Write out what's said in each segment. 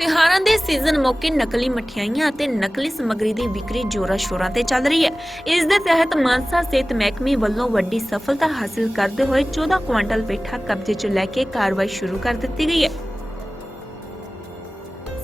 ਤਿਉਹਾਰਾਂ ਦੇ ਸੀਜ਼ਨ ਮੌਕੇ ਨਕਲੀ ਮਠਿਆਈਆਂ ਅਤੇ ਨਕਲੀ ਸਮੱਗਰੀ ਦੀ ਵਿਕਰੀ ਜੋਰਾਂ ਸ਼ੋਰਾਂ ਤੇ ਚੱਲ ਰਹੀ ਹੈ। ਇਸ ਦੇ ਤਹਿਤ ਮਾਨਸਾ ਸਿਹਤ ਮਹਿਕਮੇ ਵੱਲੋਂ ਵੱਡੀ ਸਫਲਤਾ ਹਾਸਲ ਕਰਦੇ ਹੋਏ 14 ਕੁਇੰਟਲ ਪੇਠਾ ਕਬਜ਼ੇ 'ਚ ਲੈ ਕੇ ਕਾਰਵਾਈ ਸ਼ੁਰੂ ਕਰ ਦਿੱਤੀ ਗਈ ਹੈ।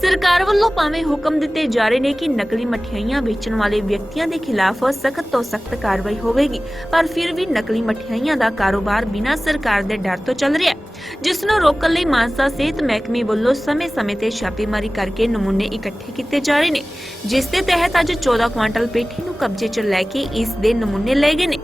ਸਰਕਾਰ ਵੱਲੋਂ ਭਾਵੇਂ ਹੁਕਮ ਦਿੱਤੇ ਜਾ ਰਹੇ ਨੇ ਕਿ ਨਕਲੀ ਮਠਿਆਈਆਂ ਵੇਚਣ ਵਾਲੇ ਵਿਅਕਤੀਆਂ ਦੇ ਖਿਲਾਫ ਸਖਤ ਤੋਂ ਸਖਤ ਕਾਰਵਾਈ ਹੋਵੇਗੀ, ਪਰ ਫਿਰ ਵੀ ਨਕਲੀ ਮਠਿਆਈਆਂ ਦਾ ਕਾਰੋਬਾਰ ਬਿਨਾਂ ਸਰਕਾਰ ਦੇ ਡਰ ਤੋਂ ਚੱਲ ਰਿਹਾ ਹੈ। ਜਿਸ ਨੂੰ ਰੋਕਣ ਲਈ ਮਾਨਸਾ ਸਿਹਤ ਮਹਿਕਮੇ ਵੱਲੋਂ ਸਮੇਂ-ਸਮੇਂ ਤੇ ਛਾਪੇਮਾਰੀ ਕਰਕੇ ਨਮੂਨੇ ਇਕੱਠੇ ਕੀਤੇ ਜਾ ਰਹੇ ਨੇ, ਜਿਸ ਦੇ ਤਹਿਤ ਅੱਜ 14 ਕੁਆਂਟਲ ਪੇਠੀ ਨੂੰ ਕਬਜ਼ੇ 'ਚ ਲੈ ਕੇ ਇਸ ਦੇ ਨਮੂਨੇ ਲਏ ਗਏ ਨੇ।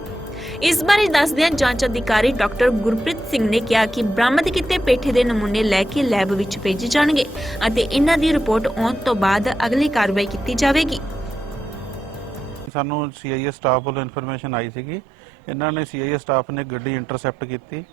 ਇਸ ਬਾਰੇ ਦੱਸਦਿਆਂ ਜਾਂਚ ਅਧਿਕਾਰੀ ਡਾਕਟਰ ਗੁਰਪ੍ਰੀਤ ਸਿੰਘ ਨੇ ਕਿਹਾ ਕਿ ਬਰਾਮਦ ਕੀਤੇ ਪੇਠੇ ਦੇ ਨਮੂਨੇ ਲੈ ਕੇ ਲੈਬ ਵਿੱਚ ਭੇਜੇ ਜਾਣਗੇ ਅਤੇ ਇਹਨਾਂ ਦੀ ਰਿਪੋਰਟ ਆਉਣ ਤੋਂ ਬਾਅਦ ਅਗਲੀ ਕਾਰਵਾਈ ਕੀਤੀ ਜਾਵੇਗੀ। ਸਾਨੂੰ ਸੀਆਈਏ ਸਟਾਫ ਵੱਲੋਂ ਇਨਫੋਰਮੇਸ਼ਨ ਆਈ ਸੀਗੀ। ਇਹਨਾਂ ਨੇ ਸੀਆਈਏ ਸਟਾਫ ਨੇ ਗੱਡੀ ਇੰਟਰਸੈਪਟ ਕੀਤੀ।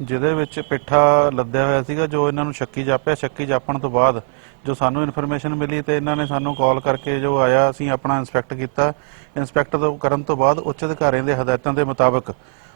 ਜਿਹਦੇ ਵਿੱਚ ਪਿੱਠਾ ਲੱਦਿਆ ਹੋਇਆ ਸੀਗਾ, ਜੋ ਇਹਨਾਂ ਨੂੰ ਸ਼ੱਕੀ ਜਾਪਿਆ। ਸ਼ੱਕੀ ਜਾਪਣ ਤੋਂ ਬਾਅਦ ਜੋ ਸਾਨੂੰ ਇਨਫੋਰਮੇਸ਼ਨ ਮਿਲੀ ਤੇ ਇਹਨਾਂ ਨੇ ਸਾਨੂੰ ਕਾਲ ਕਰਕੇ ਜੋ ਆਇਆ, ਅਸੀਂ ਆਪਣਾ ਇਨਸਪੈਕਟ ਕੀਤਾ। ਇਨਸਪੈਕਟ ਕਰਨ ਤੋਂ ਬਾਅਦ ਉੱਚ ਅਧਿਕਾਰੀਆਂ ਦੇ ਹਦਾਇਤਾਂ ਦੇ ਮੁਤਾਬਕ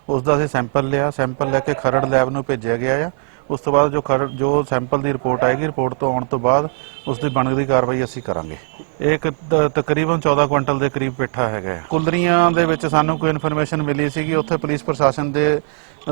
ਉਸ ਦਾ ਅਸੀਂ ਸੈਂਪਲ ਲਿਆ। ਸੈਂਪਲ ਲੈ ਕੇ ਖਰੜ ਲੈਬ ਨੂੰ ਭੇਜਿਆ ਗਿਆ ਆ। ਉਸ ਤੋਂ ਬਾਅਦ ਜੋ ਖਰੜ ਜੋ ਸੈਂਪਲ ਦੀ ਰਿਪੋਰਟ ਆਏਗੀ, ਰਿਪੋਰਟ ਤੋਂ ਆਉਣ ਤੋਂ ਬਾਅਦ ਉਸ ਦੀ ਬਣਦੀ ਕਾਰਵਾਈ ਅਸੀਂ ਕਰਾਂਗੇ ਇਹ ਇੱਕ ਤਕਰੀਬਨ 14 ਕੁਇੰਟਲ ਦੇ ਕਰੀਬ ਪੇਠਾ ਹੈਗਾ ਹੈ। ਕੁਲਰੀਆਂ ਦੇ ਵਿੱਚ ਸਾਨੂੰ ਕੋਈ ਇਨਫੋਰਮੇਸ਼ਨ ਮਿਲੀ ਸੀਗੀ, ਉੱਥੇ ਪੁਲਿਸ ਪ੍ਰਸ਼ਾਸਨ ਦੇ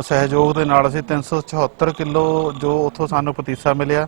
ਸਹਿਯੋਗ ਦੇ ਨਾਲ ਅਸੀਂ 374 ਕਿਲੋ ਜੋ ਉੱਥੋਂ ਸਾਨੂੰ ਪਤੀਸਾ ਮਿਲਿਆ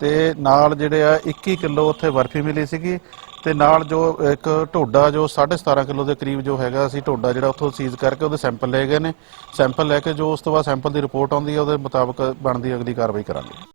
ਤੇ ਨਾਲ ਜਿਹੜੇ ਆ 21 ਕਿਲੋ ਉੱਥੇ ਬਰਫੀ ਮਿਲੀ ਸੀਗੀ ਤੇ ਨਾਲ ਜੋ ਇੱਕ ਢੋਡਾ ਜੋ 17.5 ਕਿਲੋ ਦੇ ਕਰੀਬ ਜੋ ਹੈਗਾ ਅਸੀਂ ਢੋਡਾ ਜਿਹੜਾ ਉੱਥੋਂ ਸੀਜ਼ ਕਰਕੇ ਉਹਦੇ ਸੈਂਪਲ ਲਏ ਗਏ ਨੇ। ਸੈਂਪਲ ਲੈ ਕੇ ਜੋ ਉਸ ਤੋਂ ਬਾਅਦ ਸੈਂਪਲ ਦੀ ਰਿਪੋਰਟ ਆਉਂਦੀ ਹੈ, ਉਹਦੇ ਮੁਤਾਬਕ ਬਣਦੀ ਅਗਲੀ ਕਾਰਵਾਈ ਕਰਾਂਗੇ।